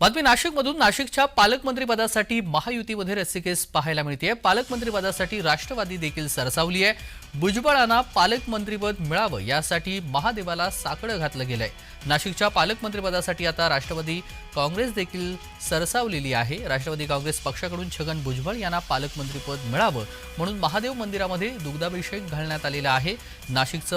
बातमी नाशिकमधून. नाशिकच्या पालकमंत्रीपदासाठी महायुतीमध्ये रस्सीकेस पाहायला मिळते पालकमंत्रीपदासाठी राष्ट्रवादी देखील सरसावली आहे. भुजबळांना पालकमंत्रीपद मिळावं यासाठी महादेवाला साकडं घातलं गेलंय. नाशिकच्या पालकमंत्रीपदासाठी आता राष्ट्रवादी काँग्रेस देखील सरसावलेली आहे. राष्ट्रवादी काँग्रेस पक्षाकडून छगन भुजबळ यांना पालकमंत्रीपद मिळावं म्हणून महादेव मंदिरामध्ये दुग्धाभिषेक घालण्यात आलेला आहे. नाशिकचं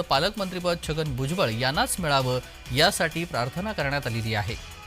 पालकमंत्रीपद छगन भुजबळ यांनाच मिळावं यासाठी प्रार्थना करण्यात आलेली आहे.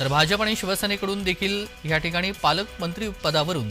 तर भाजप आणि शिवसेनेकडून देखील या ठिकाणी पालकमंत्री पदावरून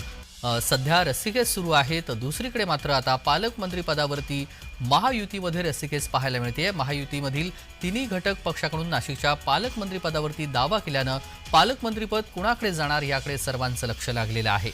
सध्या रस्सीकेस सुरू आहेत. दुसरीकडे मात्र आता पालकमंत्री पदावरती महायुतीमध्ये रस्सीकेस पाहायला मिळते. महायुतीमधील तिन्ही घटक पक्षाकडून नाशिकच्या पालकमंत्री पदावरती दावा केल्यानं पालकमंत्रीपद कुणाकडे जाणार याकडे सर्वांचं लक्ष लागलेलं आहे.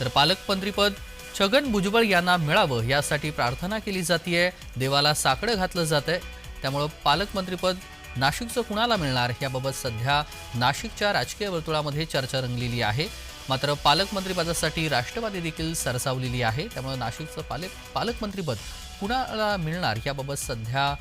तर पालकमंत्रीपद छगन भुजबळ यांना मिळावं यासाठी प्रार्थना केली जाते देवाला साकडं घातलं जातंय. त्यामुळं पालकमंत्रीपद नाशिकचं कुणाला मिळणार? याबाबत सध्या नाशिकच्या राजकीय वर्तुळामध्ये चर्चा रंगलेली आहे. मात्र पालकमंत्रीपदासाठी राष्ट्रवादी देखील सरसावलेली आहे. त्यामुळे नाशिकचं पालक पालकमंत्रीपद कुणाला मिळणार? याबाबत सध्या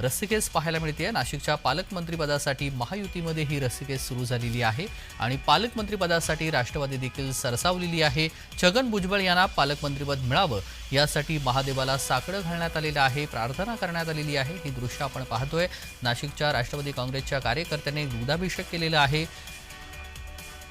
रस्सीकेस पाहायला मिळते. नाशिकच्या पालकमंत्रीपदासाठी महायुतीमध्ये ही रस्सीकेस सुरू झालेली आहे आणि पालकमंत्रीपदासाठी राष्ट्रवादी देखील सरसावलेली आहे. छगन भुजबळ यांना पालकमंत्रीपद मिळावं यासाठी महादेवाला साकडं घालण्यात आलेलं आहे प्रार्थना करण्यात आलेली आहे. ही दृश्य आपण पाहतोय. नाशिकच्या राष्ट्रवादी काँग्रेसच्या कार्यकर्त्यांनी दुधाभिषेक केलेला आहे.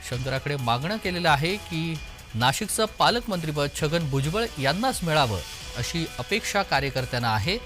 शंकराकडे मागणं केलेलं आहे की नाशिकचं पालकमंत्रीपद छगन भुजबळ यांनाच मिळावं अशी अपेक्षा कार्यकर्त्यांना आहे.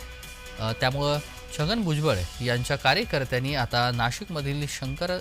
त्यामुळं छगन भुजबळ यांच्या कार्यकर्त्यांनी आता नाशिकमधील शंकर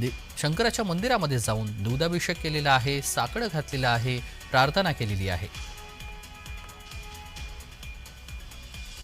दे- शंकराच्या मंदिरामध्ये जाऊन दुधाभिषेक केलेला आहे साकडं घातलेलं आहे प्रार्थना केलेली आहे.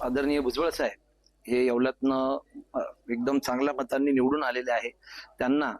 आदरणीय भुजबळ साहेब हे येवल्यातनं एकदम चांगल्या मतांनी निवडून आलेले आहे. त्यांना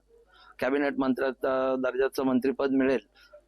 कॅबिनेट मंत्र्याचा दर्जाचं मंत्रीपद मिळेल.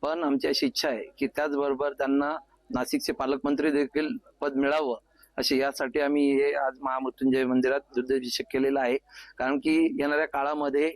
पण आमची अशी इच्छा आहे की त्याचबरोबर त्यांना नाशिकचे पालकमंत्री देखील पद मिळावं. असे यासाठी आम्ही हे आज महामृत्युंजय मंदिरात दुग्धाभिषेक केलेला आहे. कारण की येणाऱ्या काळामध्ये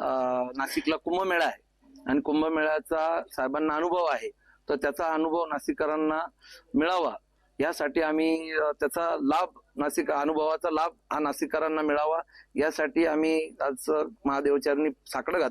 नाशिकला कुंभमेळा आहे. आणि कुंभमेळ्याचा साहेबांना अनुभव आहे. तर त्याचा अनुभव नाशिककरांना मिळावा. यासाठी आम्ही त्याचा लाभ नाशिक अनुभवाचा लाभ हा नाशिककरांना मिळावा. यासाठी आम्ही आज महादेवचरणी साकडं घात